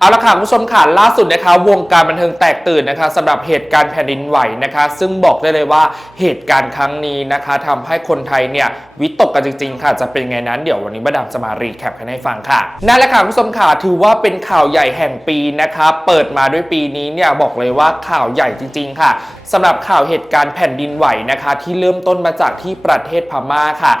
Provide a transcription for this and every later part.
เอาละค่ะคุณผู้ชมค่ะล่าสุดนะคะวงการบันเทิงแตกตื่นนะคะสำหรับเหตุการณ์แผ่นดินไหวนะคะ ซึ่งบอกได้เลยว่าเหตุการณ์ครั้งนี้นะคะทำให้คนไทยเนี่ยวิตกกันจริง ๆ ค่ะ จะเป็นไงนั้นเดี๋ยววันนี้มาดามจะมารีแคปให้ฟังค่ะนั่นแหละค่ะคุณผู้ชมค่ะถือว่าเป็นข่าวใหญ่แห่งปีนะคะเปิดมาด้วยปีนี้เนี่ยบอกเลยว่าข่าวใหญ่จริง ๆ ค่ะสำหรับข่าวเหตุการณ์แผ่นดินไหวนะคะ ที่เริ่มต้นมาจากที่ประเทศพม่าค่ะ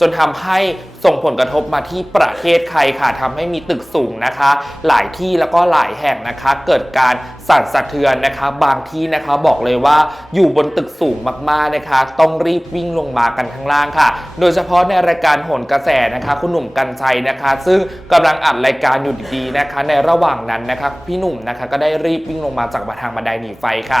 จนทำให้ส่งผลกระทบมาที่ประเทศไทยค่ะทำให้มีตึกสูงนะคะ หลายที่แล้วก็หลายแห่งนะคะ เกิดการ สั่นสะเทือนนะคะ บางที่นะคะบอกเลยว่าอยู่บนตึกสูงมากๆนะคะ ต้องรีบวิ่งลงมากันข้างล่างค่ะ โดยเฉพาะในรายการโหนกระแสนะคะ คุณหนุ่มกัญชัยนะคะ ซึ่งกำลังอัดรายการอยู่ดีๆนะคะ ในระหว่างนั้นนะคะพี่หนุ่มนะคะก็ได้รีบวิ่งลงมาจากบันทางบันไดหนีไฟค่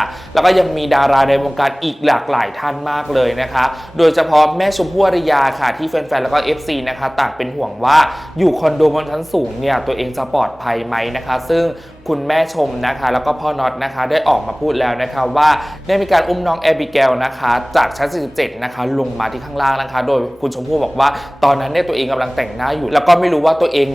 ะ แล้วก็ยังมีดาราในวงการอีกหลากหลายท่านมากเลยนะคะ โดยเฉพาะแม่ชมพู่อริยาค่ะที่แฟนๆแล้วก็ FC นะคะต่างเป็นห่วงว่าอยู่คอนโดบนชั้นสูงเนี่ยตัวเองจะปลอดภัยไหมนะคะ ซึ่ง คุณแม่ชมนะคะ แล้วก็พ่อน็อตนะคะ ได้ออกมาพูดแล้วนะคะว่าได้มีการอุ้มน้องแอบิเกลนะคะ จากชั้น 47 นะคะ ลงมาที่ข้างล่างนะคะ โดยคุณชมพู่บอกว่า ตอนนั้นเนี่ยตัวเองกำลังแต่งหน้าอยู่ แล้วก็ไม่รู้ว่าตัวเองเ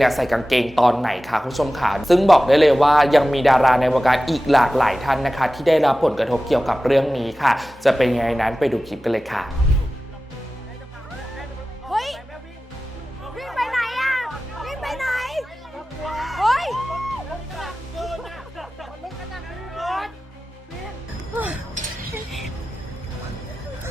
นี่ยใส่กางเกงตอนไหนค่ะคุณชมค่ะซึ่งบอกได้เลยว่ายังมีดาราในวงการอีกหลากหลายท่านนะคะ ที่ได้รับผลกระทบเกี่ยวกับเรื่องนี้ค่ะ จะเป็นยังไงนั้นไปดูคลิปกันเลยค่ะ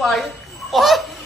ไหวโอ้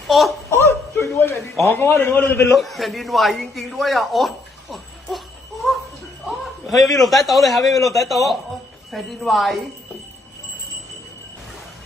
โอ้โอ้ช่วยด้วยแผ่นดินอ๋อก็ว่าเดี๋ยวนึกว่าเราจะเป็นรถแผ่นดินไหวจริง ๆ ด้วยอะโอ้เฮ้ยพี่หลบใต้โต๊ะเลยครับพี่ไปหลบใต้โต๊ะแผ่นดินไหว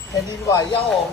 แผ่นดินไหวย่าอ๋อง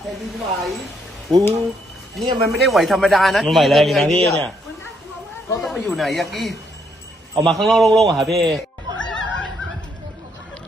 แผ่นดินไหวอู้ เนี่ยมันไม่ได้ไหวธรรมดานะมันไหวแรงอยู่นะพี่เนี่ย เขาต้องไปอยู่ไหนอะกี้เอามาข้างนอกโล่งๆอะครับพี่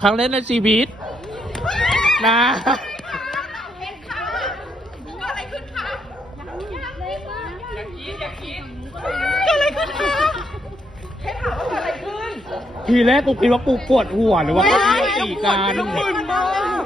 ครั้งแรกในชีวิตนะทีแรกกูคิดว่ากูปวดหัวหรือว่าเขาตีกัน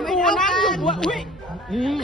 กูนั่งอยู่ว่าอุ้ยอืม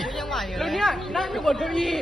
แล้วเนี่ยนั่งอยู่บนเก้าอี้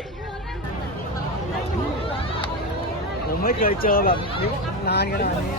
ผมไม่เคยเจอแบบนี้นานขนาดนี้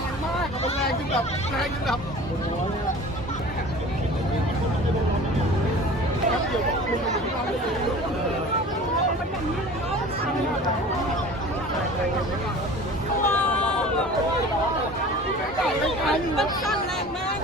มันสั่นแรงมาก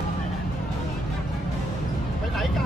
ไปไหนไกล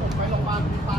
ผมไปโรงพยาบาลฟ้า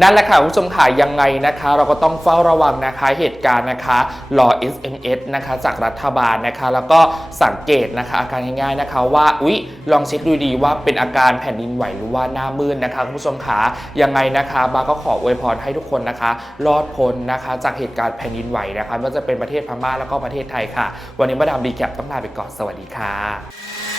นั่นแหละค่ะคุณผู้ชมค่ะยังไงนะคะ เราก็ต้องเฝ้าระวังนะคะเหตุการณ์นะคะรอ SMS นะคะจากรัฐบาลนะคะ แล้วก็สังเกตนะคะอาการง่ายๆนะคะว่าอุ๊ยลองเช็คดูดีว่าเป็นอาการแผ่นดินไหวหรือว่าหน้ามืดนนะคะคุณผู้ชมค่ะยังไงนะคะบาก็ขออวยพรให้ทุกคนนะคะ รอดพ้นนะคะจากเหตุการณ์แผ่นดินไหวนะคะว่าจะเป็นประเทศพม่าแล้วก็ประเทศไทยค่ะ วันนี้มาดามรีแคปต้องลาไปก่อนสวัสดีค่ะ